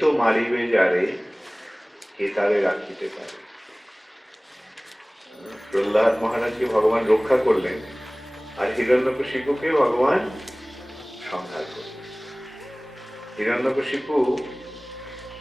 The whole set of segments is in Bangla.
তো মারিবে যারে কে তারে রাখিতে পারে? প্রহ্লাদ মহারাজকে ভগবান রক্ষা করলেন, আর হিরণ্যকশিপুকে ভগবান সংহার করলেন। হিরণ্যকশিপু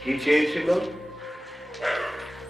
কি চেয়েছিল?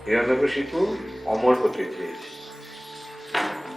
হিরণ্যকশিপু অমর হতে চেয়েছিল।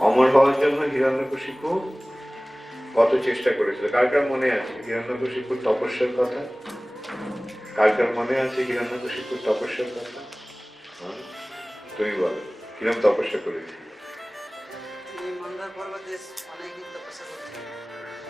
অমর হওয়ার জন্য হিরণ্যকশিপু কত চেষ্টা করেছিল? কার কার মনে আছে হিরণ্যকশিপুর তপস্যার কথা? কার কার মনে আছে হিরণ্যকশিপুর তপস্যার কথা? হ্যাঁ? তুমি বলো কিরম তপস্যা করেছিল এই মন্দার পর্বতে অনেকদিন তপস্যা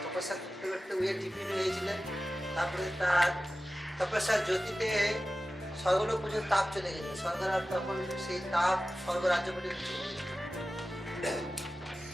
তপস্যা করতে করতে টিফিন হয়েছিলেন তারপরে তার তপস্যার জ্যোতিতে স্বর্গলোক পর্যন্ত তাপ চলে গেছে। স্বর্গরাজ তখন সেই তাপ স্বর্গরাজ্য পর্যন্ত চলে গেছে।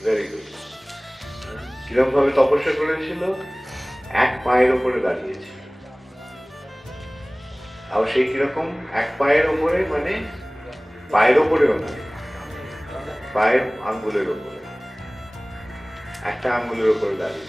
ভেরি গুড কিরম ভাবে তপস্যা করেছিল? এক পায়ের উপরে দাঁড়িয়েছিল। আর সেই কীরকম? এক পায়ের ওপরে মানে পায়ের উপরেও না। পায়ের আঙ্গুলের ওপরে। একটা আঙ্গুলের ওপরে দাঁড়িয়ে।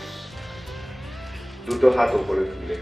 দুটো হাত উপরে তুলে।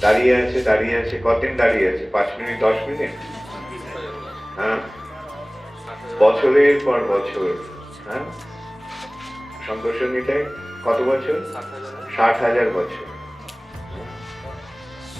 দাঁড়িয়ে আছে দাঁড়িয়ে আছে। কতদিন দাঁড়িয়ে আছে? পাঁচ মিনিট দশ মিনিট? হ্যাঁ। বছরের পর বছর। হ্যাঁ? সংঘর্ষ নিতে কত বছর? ষাট হাজার বছর।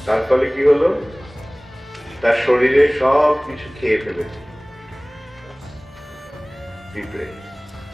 তার ফলে কি হলো? তার শরীরে সব কিছু খেয়ে ফেলেছে। পিঁপড়ে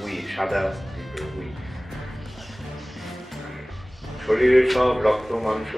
উই সাদা পিঁপড়ে উই শরীরের সব রক্ত, মাংস,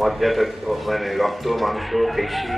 মজ্জাটা মানে রক্ত, মাংস, পেশি,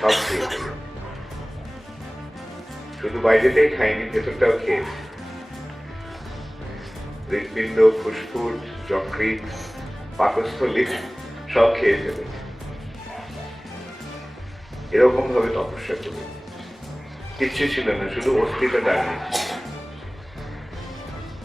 সব খেয়ে শুধু বাইরেটাই খাইনি ভেতরটাও খেয়েছে। হৃৎপিণ্ড, ফুসফুস যকৃত পাকস্থলী সব খেয়ে ফেলেছে এরকম ভাবে তপস্যা করে। কিচ্ছু ছিল না শুধু অস্থিটা দাঁড়িয়েছে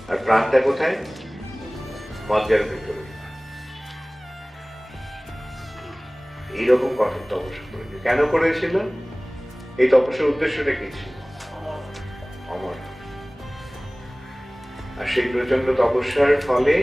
আর প্রাণটা কোথায়? মজ্জার ভেতরে। এইরকম কঠোর তপস্যা করেছে কেন করেছিল এই তপস্যার উদ্দেশ্যটা কি ছিল? অমর। আর সেই প্রচণ্ড তপস্যার ফলে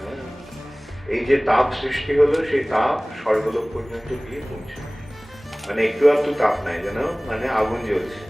হ্যাঁ, এই যে তাপ সৃষ্টি হলো সেই তাপ স্বর্গলোক পর্যন্ত গিয়ে পৌঁছে মানে একটু একটু তাপ নাই যেন মানে আগুন জ্বলছে।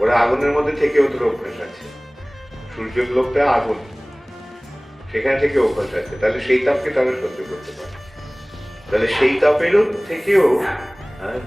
ওরা আগুনের মধ্যে থেকে ওদের অভ্যাস আছে। সূর্য লোকটা আগুন সেখানে থেকে অভ্যাস আছে। তাহলে সেই তাপকে তারা সহ্য করতে পারে। তাহলে সেই তাপেরও থেকেও হ্যাঁ,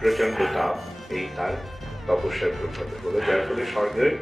প্রচণ্ড তাপ এই তার তপস্যার প্রভাবে হলো যার ফলে স্বর্গের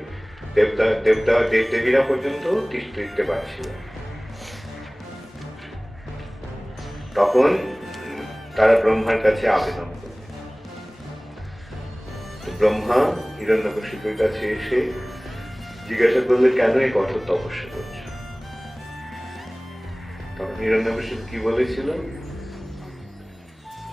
দেবতা দেবতা দেব দেবীরা পর্যন্ত তিষ্ঠ দিতে পারছিল তখন, তারা ব্রহ্মার কাছে আবেদন তো ব্রহ্মা হিরণ্যকশিপুর কাছে এসে জিজ্ঞাসা করলে কেন এই কঠোর তপস্যা করছ? তখন হিরণ্যকশিপু কি বলেছিল?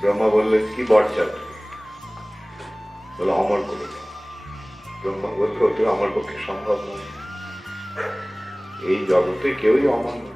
ব্রহ্মা বললেন, কি বর চাও বলে, অমর করে ব্রহ্মা বলল ওটা আমার পক্ষে সম্ভব নয়। এই জগতে কেউই অমর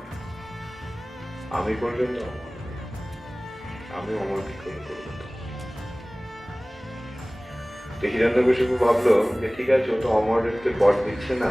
আমি অমর আমি অমর কি করে করব তো? হিরণ্যকশিপু ভাবলো যে ঠিক আছে, ও তো অমরের তো বর দিচ্ছে না।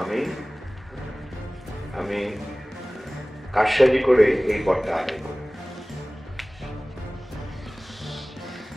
আমি আমি কারসাজি করে এই বরটা আদায় করব।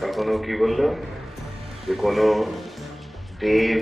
তখন ও কি বলল? যে কোনো দেব,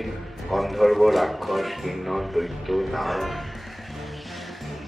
গন্ধর্ব, রাক্ষস কিন্নর দৈত্য নাগ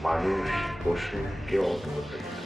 মানুষ পশু কেউ না।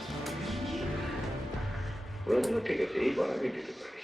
ওরা বলল, ঠিক আছে আমি দিতে পারি।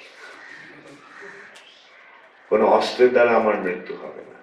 কোনো অস্ত্রের দ্বারা আমার মৃত্যু হবে না।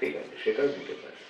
ঠিক আছে সেটাও দিতে পারি।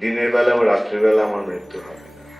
দিনের বেলা ও রাত্রের বেলা আমার মৃত্যু হবে না।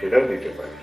সেটাও দিতে পারি।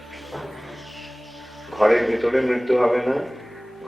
ঘরের ভেতরে মৃত্যু হবে না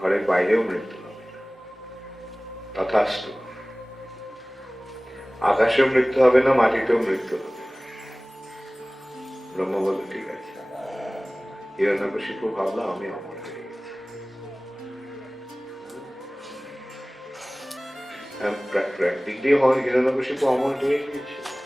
ঘরের বাইরেও মৃত্যু হবে না। তথাস্তু। আকাশেও মৃত্যু হবে না মাটিতেও মৃত্যু হবে। ব্রহ্ম বলল ঠিক আছে। হিরণ্যকশিপু ভাবলো আমি অমর হয়ে গেছি। হ্যাঁ, প্রা- প্রাকৃতিক দিয়ে হয় হিরণ্যকশিপু অমর হয়ে গেছে।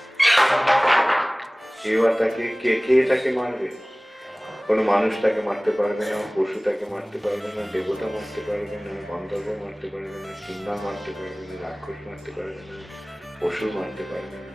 এবার তাকে কে কে তাকে মারবে? কোনো মানুষ তাকে মারতে পারবে না পশু তাকে মারতে পারবে না দেবতা মারতে পারবে না গন্ধর্ব মারতে পারবে না কিন্না মারতে পারবে না রাক্ষস মারতে পারবে না। পশু মারতে পারবে না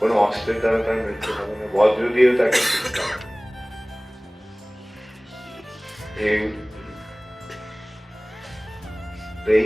কোনো অস্ত্রের দ্বারা তার মৃত্যু হবে না বজ্র দিয়েও তাকে। এই-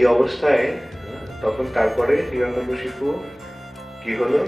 অবস্থায়, তখন তারপরে হিরণ্যকশিপু কি হলো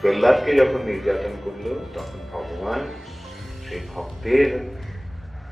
প্রহ্লাদকে যখন নির্যাতন করল, তখন ভগবান সেই ভক্তের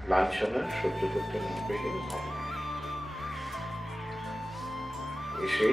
লাঞ্ছনা সহ্য করতে না পেরে এসে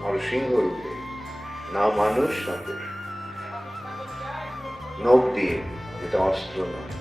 নরসিংহ রূপে না মানুষ না। নখ দিয়ে এটা অস্ত্র নয়।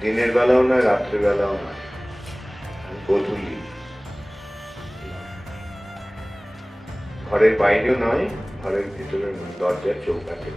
দিনের বেলাও নয়, রাত্রের বেলাও নয়। গধূলি ঘরের বাইরেও নয়, ঘরের ভিতরে নয়, দরজার চৌকাঠে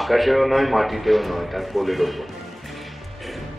আকাশেও নয়, মাটিতেও নয়, তার কোলের ওপর।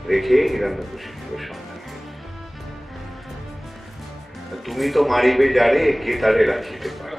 রেখে হিরণ্যকশিপুর সন্ধান তুমি তো মারিবে যারে, কে তারে রাখিতে পারে?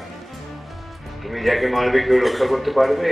তুমি যাকে মারবে, কেউ রক্ষা করতে পারবে?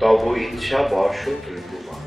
তব ইচ্ছা বর্ষ ত্রিভুবন।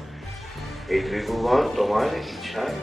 এই ত্রিভুবন তোমার ইচ্ছার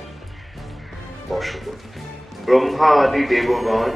বশবর্তী ব্রহ্মা আদি দেবগণ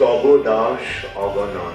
তব দাস অগণন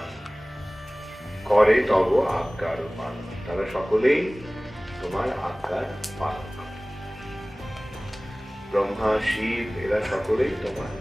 করে তব আজ্ঞার পালন তারা সকলেই তোমার আজ্ঞার পালন। ব্রহ্মা শিব এরা সকলেই তোমার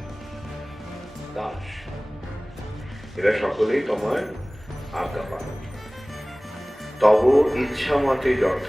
দাস এরা সকলেই তোমার আজ্ঞা পালন। তব ইচ্ছা মতে যত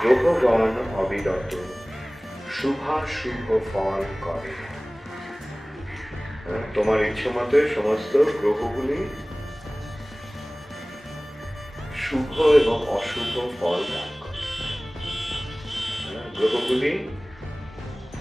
গ্রহগণ অবিরত শুভা শুভ ফল করে হ্যাঁ, তোমার ইচ্ছে মতে সমস্ত গ্রহগুলি শুভ এবং অশুভ ফল দান করে। হ্যাঁ, গ্রহগুলি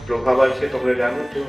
প্রভাব আছে তোমরা জানো তো।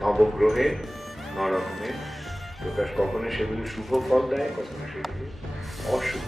নবগ্রহে নরকমের প্রকাশ কখনো সেগুলি শুভ ফল দেয় কখনো সেগুলি অশুভ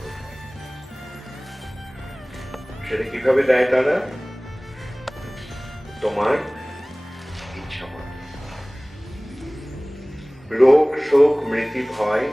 সেটা কীভাবে দেয় তারা? তোমার মতো রোগ, শোক, মৃত্যু ভয়,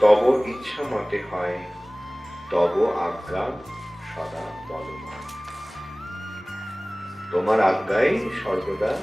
তব ইচ্ছা মতে হয়, তব আজ্ঞা সদা বলবান। তোমার আজ্ঞাই সর্বদা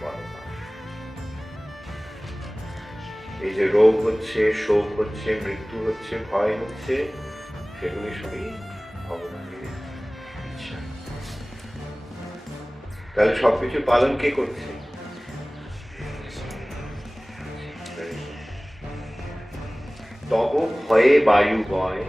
বলবান। এই যে রোগ হচ্ছে, শোক হচ্ছে, মৃত্যু হচ্ছে, ভয় হচ্ছে, সেগুলি সবই ভগবানের ইচ্ছা। তাহলে সবকিছু পালন কে করছে? তব ভয়ে বায়ু বয়,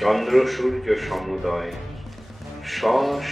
চন্দ্র সূর্য সমুদয়, স্ব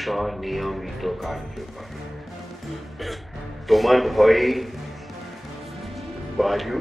স্ব নিয়মিত কার্য করে। তোমার ভয়ে বায়ু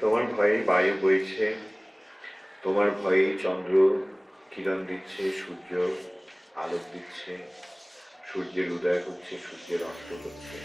তোমার ভয়ে বায়ু বইছে, তোমার ভয়ে চন্দ্র কিরণ দিচ্ছে, সূর্য আলোক দিচ্ছে, সূর্যের উদয় হচ্ছে, সূর্যের অস্ত হচ্ছে।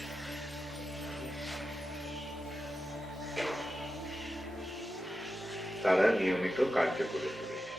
তারা নিয়মিত কার্য করে চলেছে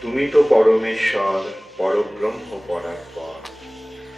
তুমি তো পরমেশ্বর, পরব্রহ্ম পরাৎপর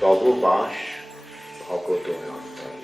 তব বাস ভগত অন্তরে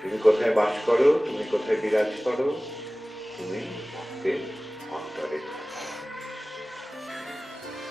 তুমি কোথায় বাস করো? তুমি কোথায় বিরাজ করো? তুমি ভক্তের অন্তরে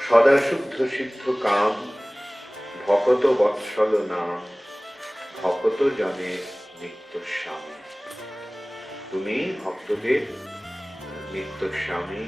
সদা শুদ্ধ সিদ্ধ কাম, ভকত বৎসল নাম, ভকত জনের নিত্য স্বামী। তুমি ভক্তদের নিত্য স্বামী।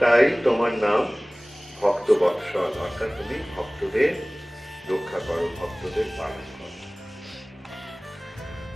তাই তোমার নাম ভক্ত বৎসল, অর্থাৎ তুমি ভক্তদের রক্ষা করো, ভক্তদের পালন করো।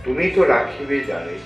তুমি তো রাখিবে জানে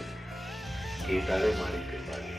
কে তারে মারিতে পারে।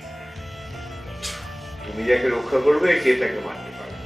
তুমি যাকে রক্ষা করবে, কে তাকে মারতে পারবে।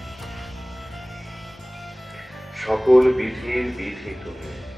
সকল বিধির বিধি তুমি।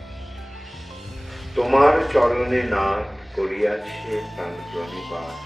তোমার চরণে না করিয়াছে প্রাণ প্রণিপাত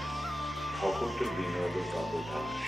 ভকত বিনোদ তব দাস।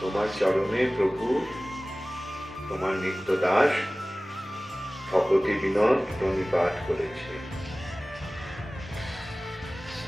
তোমার চরণে প্রভু, তোমার নিত্য দাস ভকতি বিনোদ প্রণিপাত করেছে।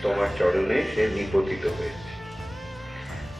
তোমার চরণে সে নিপতিত হয়েছে।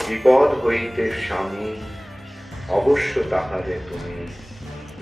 বিপদ হইতে স্বামী, অবশ্য তাহারে তুমি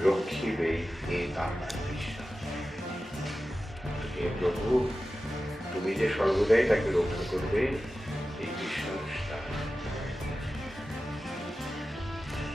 রক্ষিবে এ তাহার বিশ্বাস। হে প্রভু, তুমি যে সর্বদাই তাকে রক্ষা করবে, এই বিশ্বাস।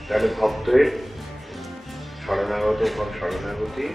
তাহলে ভক্তের শরণাগত শরণাগতি,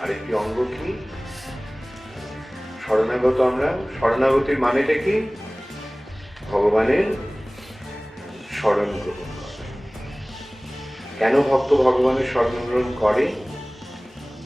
আরেকটি অঙ্গ কি? শরণাগত আমরা, শরণাগতির মানেটা কি? ভগবানের স্মরণ গ্রহণ করা। কেন ভক্ত ভগবানের স্মরণ গ্রহণ করে?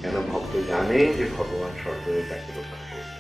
কেন ভক্ত জানে যে ভগবান সর্বদাই তাকে রক্ষা করবে?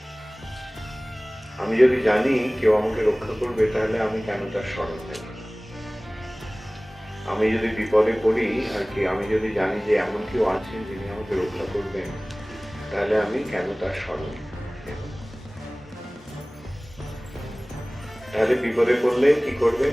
আমি যদি জানি কেউ আমাকে রক্ষা করবে, তাহলে আমি কেন তার স্মরণ নেব আমি যদি বিপদে পড়ি, আর কি আমি যদি জানি যে এমন কেউ আছেন যিনি আমাকে রক্ষা করবেন, তাহলে আমি কেন তার স্মরণ তাহলে বিপদে পড়লে কি করবে?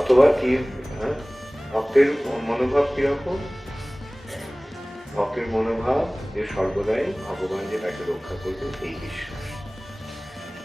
অথবা কি হ্যাঁ? ভক্তের মনোভাব কীরকম? ভক্তের মনোভাব যে সর্বদাই ভগবান যে তাকে রক্ষা করবে এই বিশ্বাস।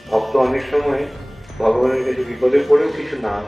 ভক্ত অনেক সময় ভগবানের কাছে বিপদে পড়েও কিছু না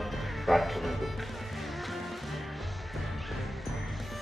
প্রার্থনা করতে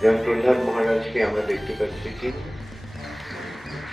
যেমন প্রহ্লাদ মহারাজকে আমরা দেখতে পাচ্ছি কি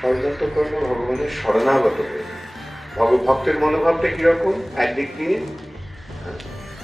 ষড়যন্ত্র করে না ভগবানের শরণাগত হয়ে ভক্তের মনোভাবটা কীরকম? একদিক দিয়ে? হ্যাঁ,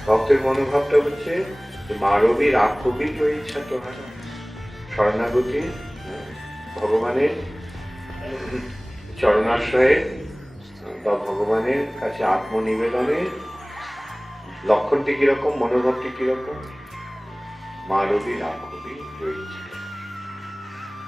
ভক্তের মনোভাবটা হচ্ছে রাক্ষবী ইচ্ছা শরণাগতি হ্যাঁ, ভগবানের চরণাশ্রয়ে বা ভগবানের কাছে আত্মনিবেদনের লক্ষণটি কীরকম, মনোভাবটি কীরকম? মানবী রাক্ষবী রয়েছে।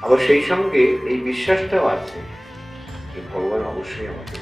আবার সেই সঙ্গে এই বিশ্বাসটাও আছে যে ভগবান অবশ্যই আমাকে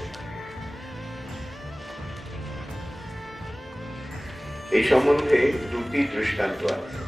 এই সম্বন্ধে দুটি দৃষ্টান্ত আছে।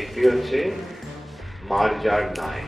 একটি হচ্ছে মার্জার নাই।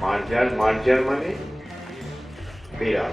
মার্জার মার্জার মানে বিড়াল।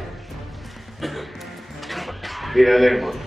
বিড়ালের মতো।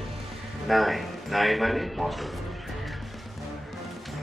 নাই নাই মানে মতো।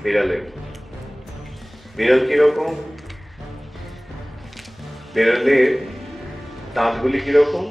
বিড়ালের বিড়াল কীরকম? বিড়ালের দাঁতগুলি কীরকম?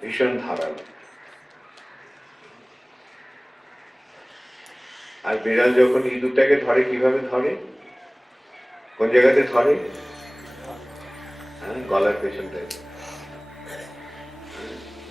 ভীষণ ধারালো। আর বিড়াল যখন ইঁদুরটাকে ধরে কীভাবে ধরে? কোন জায়গাতে ধরে? হ্যাঁ গলার পেছনটায়।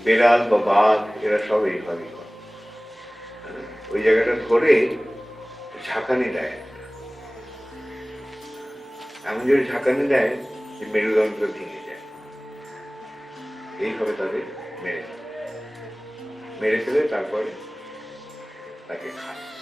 বিড়াল বা বাঘ এরা সব এইভাবেই করে। হ্যাঁ, ওই জায়গাটা ধরে ঝাঁকানি দেয়। এমন জোরে ঝাঁকানি দেয় যে মেরুদণ্ড ভেঙে যায়। এইভাবে তাদের মেরে মেরে ফেলে তারপরে তাকে খায়।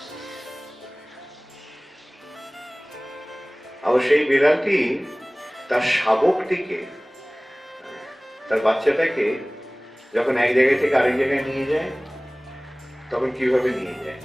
আবার সেই বিড়ালটি তার শাবকটিকে, তার বাচ্চাটাকে যখন এক জায়গা থেকে আরেক জায়গায় নিয়ে যায়, তখন কীভাবে নিয়ে যায়?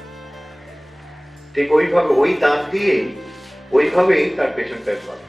ঠিক ওইভাবে, ওই দাঁত দিয়ে ওইভাবেই তার পেছনটায় ধরে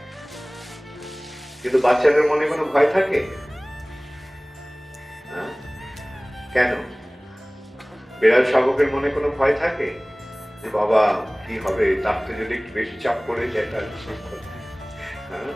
কিন্তু বাচ্চাটার মনে কোনো ভয় থাকে? হ্যাঁ? কেন? বিড়াল শাবকের মনে কোনো ভয় থাকে? যে বাবা কি হবে তার তো যদি একটু বেশি চাপ পড়ে যায় তাহলে? হ্যাঁ?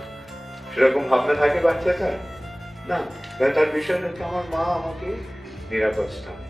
সেরকম ভাবনা থাকে বাচ্চাটার না তার বিষয় হচ্ছে আমার মা আমাকে নিরাপদ স্থানে।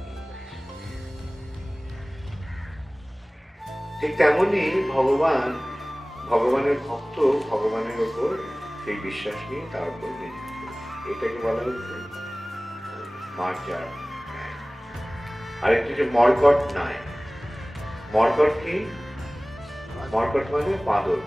ঠিক তেমনই ভগবান, ভগবানের ভক্ত ভগবানের ওপর সেই বিশ্বাস নিয়ে তার উপর। এটাকে বলা হচ্ছে মার্জার। আরেকটি যে মর্কট নাই মর্কট কি মর্কট মানে বাঁদর।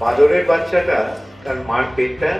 বাঁদরের বাচ্চাটা তার মার পেটটা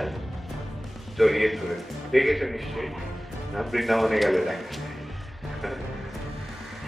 জড়িয়ে ধরে। দেখেছ নিশ্চয়ই? না, বৃন্দাবনে গেলে দেখা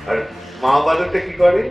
আর মা বাঁদরটা কি করে?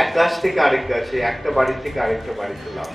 এক গাছ থেকে আরেক গাছে, একটা বাড়ি থেকে আরেকটা বাড়িতে লাভ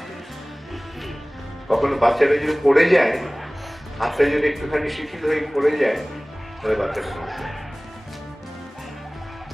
কখনো বাচ্চাটা যদি পড়ে যায়, হাতটা যদি একটুখানি শিথিল হয়ে পড়ে যায়, তাহলে বাচ্চাটা।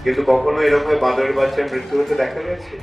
কিন্তু কখনো এরকম বাঁদরের বাচ্চার মৃত্যু হতে দেখা গেছে?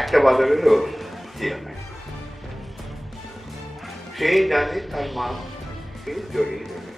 একটা বাঁদরেরও কি হয় সেই জানে তার মাকে জড়িয়ে দেবে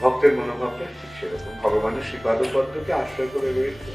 ভক্তের মনোভাবটা ঠিক সেরকম। ভগবানের শ্রীপাদ পদ্মকে আশ্রয় করে রয়েছে।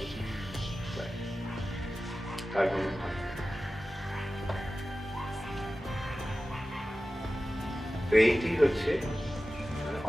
তার মনোভাব এইটি হচ্ছে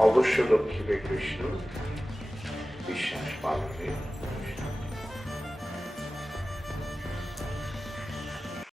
অবশ্য লক্ষ্মীবে কৃষ্ণ। বিশ্বাস পালনের